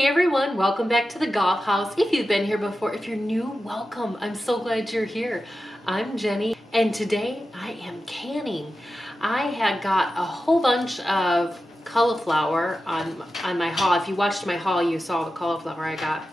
Hey everyone, welcome back to the Gough House. If you've been here before, if you're new, welcome. I'm so glad you're here. I'm Jeni and today I am canning. I had got a whole bunch of cauliflower on, on my haul. If you watched my haul, you saw the cauliflower I got.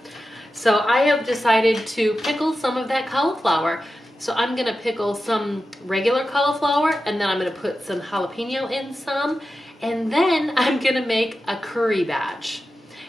So I have decided to pickle some of that cauliflower. So I'm gonna pickle some regular cauliflower and then I'm gonna put some jalapeno in some and then I'm gonna make a curry batch.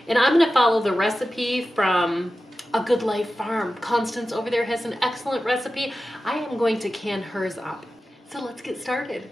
And I'm gonna follow the recipe from A Good Life Farm. Constance over there has an excellent recipe. I am going to can hers up. So let's get started.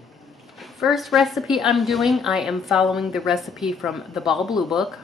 First recipe I'm doing, I am following the recipe from the Ball Blue Book.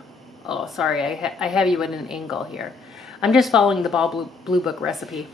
Oh, sorry, I, ha I have you at an angle here. I'm just following the Ball Blue, Blue Book recipe.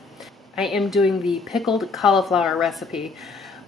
I am doing the pickled cauliflower recipe.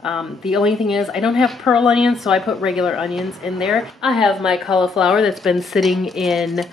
Um, the only thing is I don't have pearl onions, so I put regular onions in there. I have my cauliflower that's been sitting in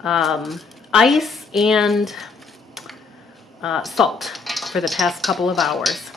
um, ice and uh, salt for the past couple of hours.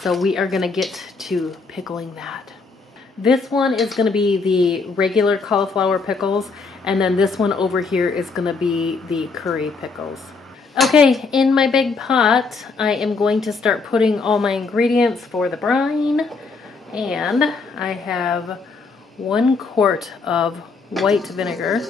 So we are gonna get to pickling that. This one is gonna be the regular cauliflower pickles, and then this one over here is gonna be the curry pickles. Okay, in my big pot, I am going to start putting all my ingredients for the brine. And I have one quart of white vinegar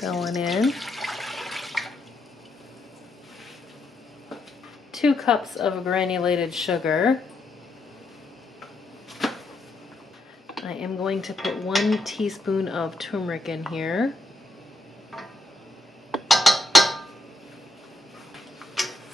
going in. Two cups of granulated sugar. I am going to put one teaspoon of turmeric in here.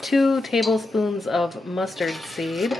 Two tablespoons of mustard seed.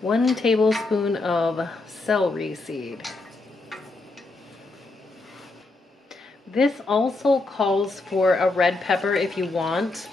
One tablespoon of celery seed. This also calls for a red pepper if you want.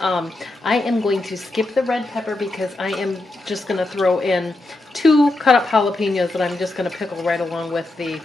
Um, I am going to skip the red pepper because I am just going to throw in two cut up jalapenos that I'm just going to pickle right along with the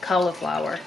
cauliflower.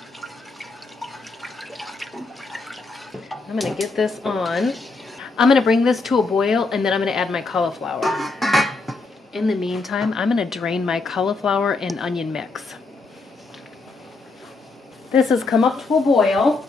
I'm gonna get this on. I'm gonna bring this to a boil and then I'm gonna add my cauliflower. In the meantime, I'm gonna drain my cauliflower and onion mix. This has come up to a boil,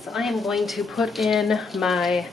so I am going to put in my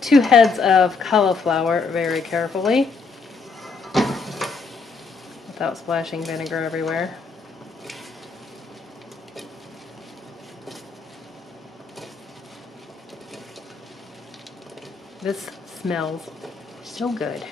two heads of cauliflower very carefully without splashing vinegar everywhere. This smells so good.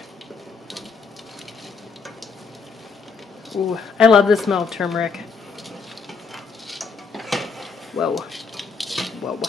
Ooh, I love the smell of turmeric. Whoa. Whoa.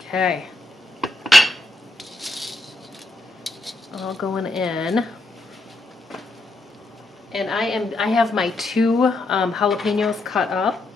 Okay. All going in. And I am I have my two um, jalapenos cut up.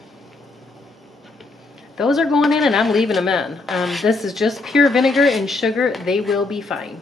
Those are going in and I'm leaving them in. Um, this is just pure vinegar and sugar. They will be fine.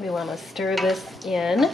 We want to stir this in.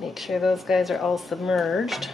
Make sure those guys are all submerged.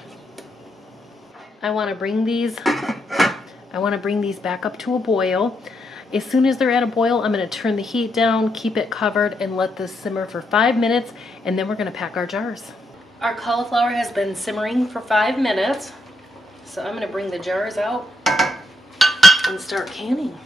I want to bring these I want to bring these back up to a boil. As soon as they're at a boil, I'm going to turn the heat down, keep it covered, and let this simmer for five minutes, and then we're going to pack our jars. Our cauliflower has been simmering for five minutes, so I'm going to bring the jars out and start canning.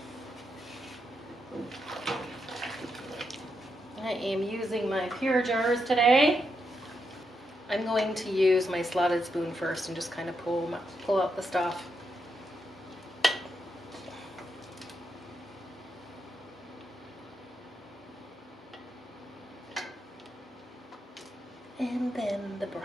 I am using my pure jars today. I'm going to use my slotted spoon first and just kind of pull, pull out the stuff. And then the brine.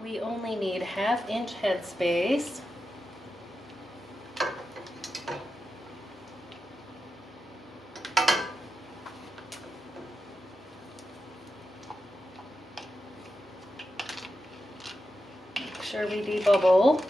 We only need half inch headspace. Make sure we debubble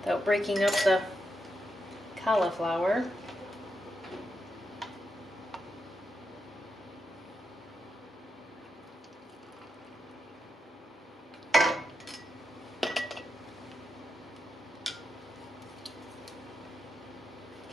without breaking up the cauliflower.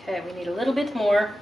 Okay, we need a little bit more.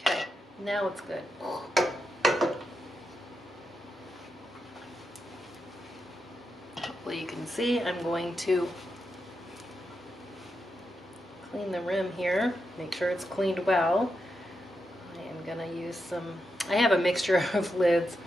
Okay, now it's good. Hopefully you can see, I'm going to clean the rim here, make sure it's cleaned well. I am gonna use some, I have a mixture of lids.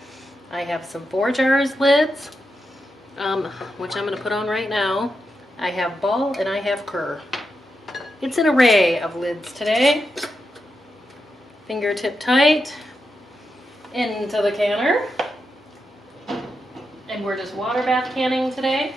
I have some Forjars lids, um, which I'm gonna put on right now. I have ball and I have Kerr. It's an array of lids today. Fingertip tight into the canner. And we're just water bath canning today.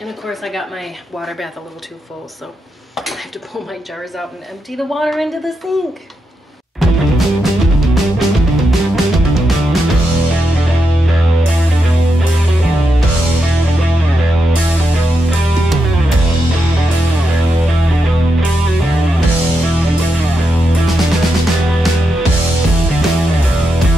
And of course I got my water bath a little too full, so I have to pull my jars out and empty the water into the sink.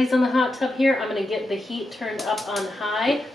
Everybody's in the hot tub here. I'm gonna get the heat turned up on high.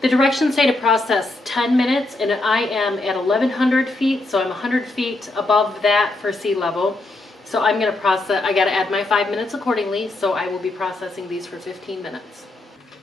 The directions say to process 10 minutes and I am at 1100 feet, so I'm 100 feet above that for sea level. So I'm gonna process, I gotta add my five minutes accordingly, so I will be processing these for 15 minutes.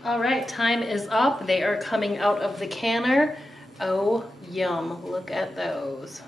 All right, time is up. They are coming out of the canner. Oh, yum, look at those.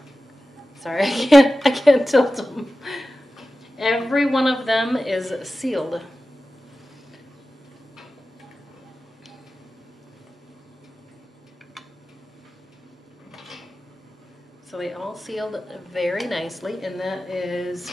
Sorry, I can't, I can't tilt them. Every one of them is sealed. So they all sealed very nicely, and that is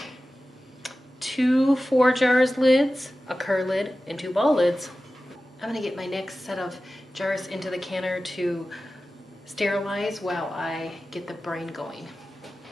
two Forjars lids, a Kerr lid, and two ball lids. I'm gonna get my next set of jars into the canner to sterilize while I get the brain going.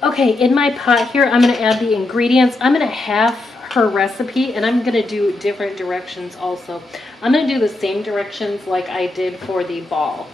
Okay, in my pot here, I'm gonna add the ingredients. I'm gonna half her recipe and I'm gonna do different directions also. I'm gonna do the same directions like I did for the ball,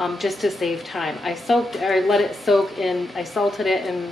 um, just to save time. I soaked, or let it soak in, I salted it and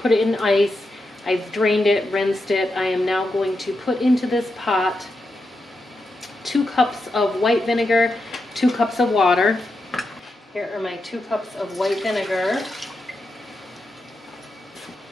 put it in ice. I've drained it, rinsed it. I am now going to put into this pot two cups of white vinegar, two cups of water. Here are my two cups of white vinegar.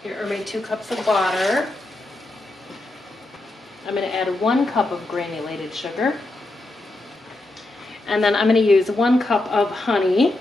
Here are my two cups of water. I'm going to add one cup of granulated sugar. And then I'm going to use one cup of honey.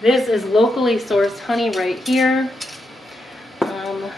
This is locally sourced honey right here. Um,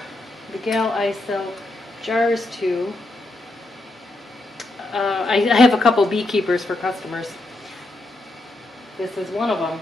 the gal I sell jars to, uh, I, I have a couple beekeepers for customers. This is one of them.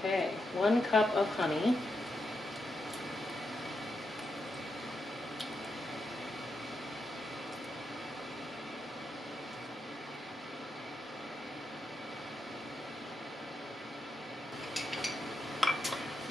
Okay, one cup of honey.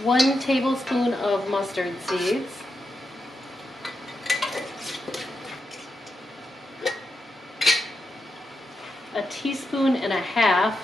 One tablespoon of mustard seeds. A teaspoon and a half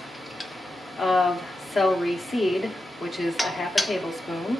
of celery seed, which is a half a tablespoon.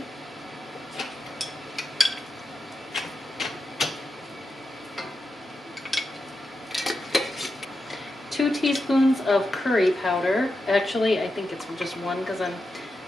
Two teaspoons of curry powder. Actually, I think it's just one because I'm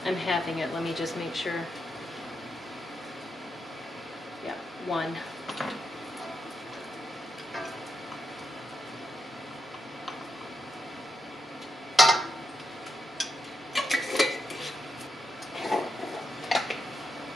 I'm having it. Let me just make sure. Yeah, one.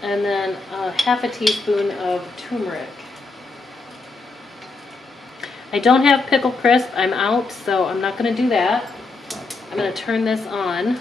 and then a half a teaspoon of turmeric. I don't have pickle crisp, I'm out, so I'm not going to do that. I'm going to turn this on.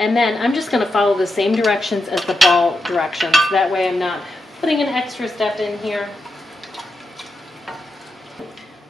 And then I'm just gonna follow the same directions as the ball directions. That way I'm not putting an extra step in here.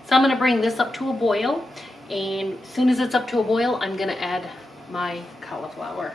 So I'm gonna bring this up to a boil and as soon as it's up to a boil, I'm gonna add my cauliflower.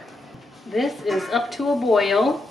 This is up to a boil.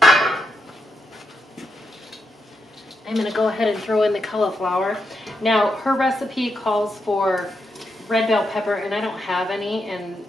I'm gonna go ahead and throw in the cauliflower. Now, her recipe calls for red bell pepper and I don't have any and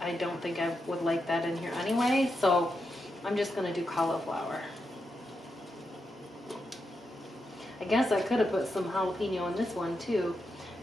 I don't think I would like that in here anyway, so I'm just gonna do cauliflower. I guess I could have put some jalapeno in this one too.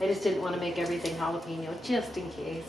I just didn't want to make everything jalapeno, just in case.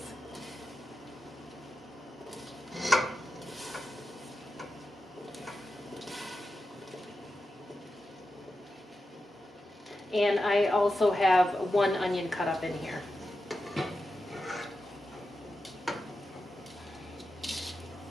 And I also have one onion cut up in here.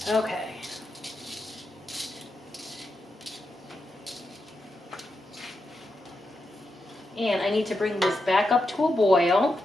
Okay. And I need to bring this back up to a boil.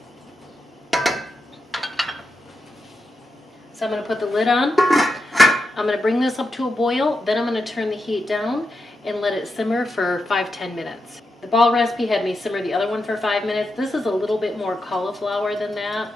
So I'm gonna put the lid on. I'm gonna bring this up to a boil, then I'm gonna turn the heat down and let it simmer for five ten minutes. The ball recipe had me simmer the other one for five minutes. This is a little bit more cauliflower than that.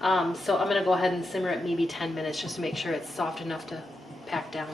Um, so I'm gonna go ahead and simmer it maybe 10 minutes just to make sure it's soft enough to pack down.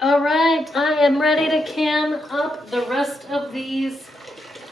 All right, I am ready to can up the rest of these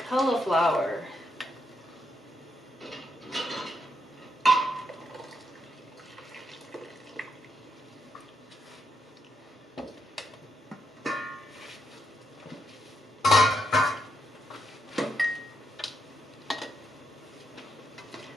cauliflower.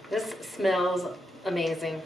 This smells amazing.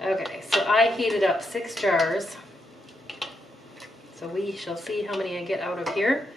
Okay, so I heated up six jars. So we shall see how many I get out of here.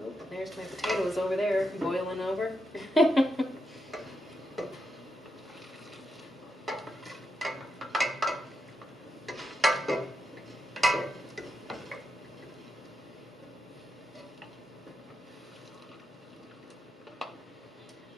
Oh, there's my potatoes over there, boiling over.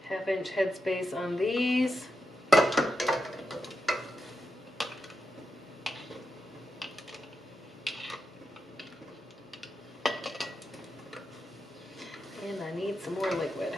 Half inch headspace on these. And I need some more liquid.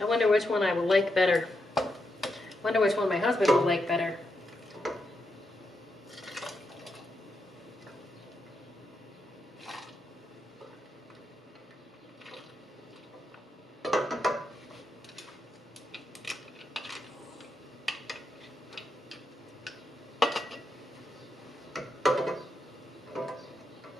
I wonder which one I will like better. Wonder which one my husband will like better.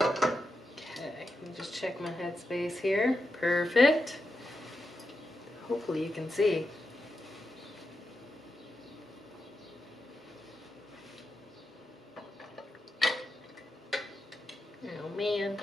Okay, let me just check my headspace here. Perfect. Hopefully you can see. Oh man.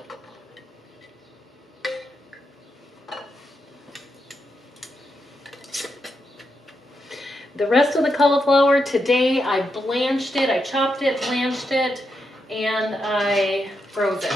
The rest of the cauliflower today I blanched it, I chopped it, blanched it, and I froze it.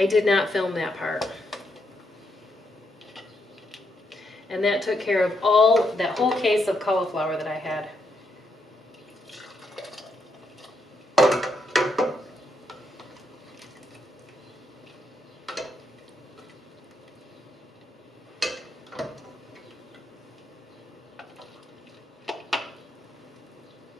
I did not film that part. And that took care of all, that whole case of cauliflower that I had.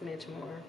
Smidge more.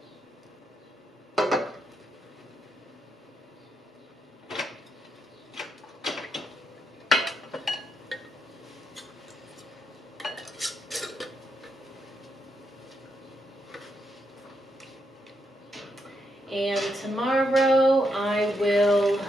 And tomorrow I will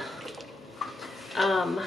um,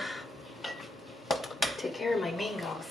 take care of my mangoes.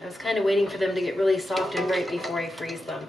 I was kind of waiting for them to get really soft and ripe before I freeze them.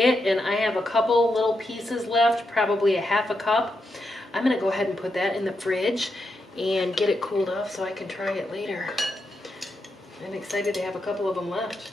It. And I have a couple little pieces left, probably a half a cup. I'm gonna go ahead and put that in the fridge and get it cooled off so I can try it later. I'm excited to have a couple of them left.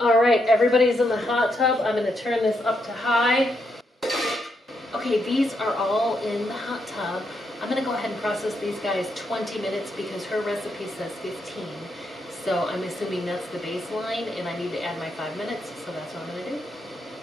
All right, everybody's in the hot tub. I'm gonna turn this up to high. Okay, these are all in the hot tub. I'm gonna go ahead and process these guys 20 minutes because her recipe says 15. So I'm assuming that's the baseline and I need to add my five minutes, so that's what I'm gonna do.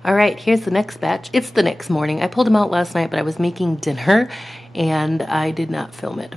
All right, here's the next batch. It's the next morning. I pulled them out last night, but I was making dinner and I did not film it.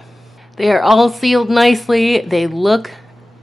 They are all sealed nicely. They look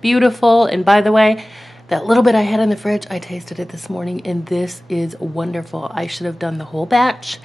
beautiful. And by the way, that little bit I had in the fridge, I tasted it this morning, and this is wonderful. I should have done the whole batch,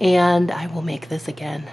and I will make this again.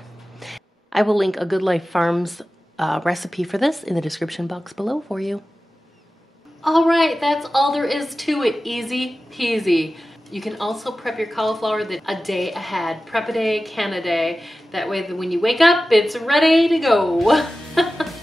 I will link a Good Life Farms uh, recipe for this in the description box below for you. All right, that's all there is to it. Easy peasy. You can also prep your cauliflower a day ahead. Prep a day, can a day. That way when you wake up, it's ready to go.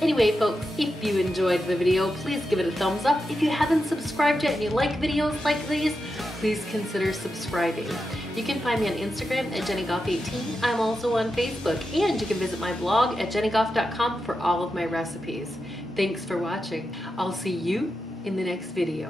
Anyway folks, if you enjoyed the video, please give it a thumbs up. If you haven't subscribed yet and you like videos like these, please consider subscribing. You can find me on Instagram at jenigough18. I'm also on Facebook and you can visit my blog at jenigough.com for all of my recipes. Thanks for watching. I'll see you in the next video.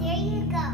There you go.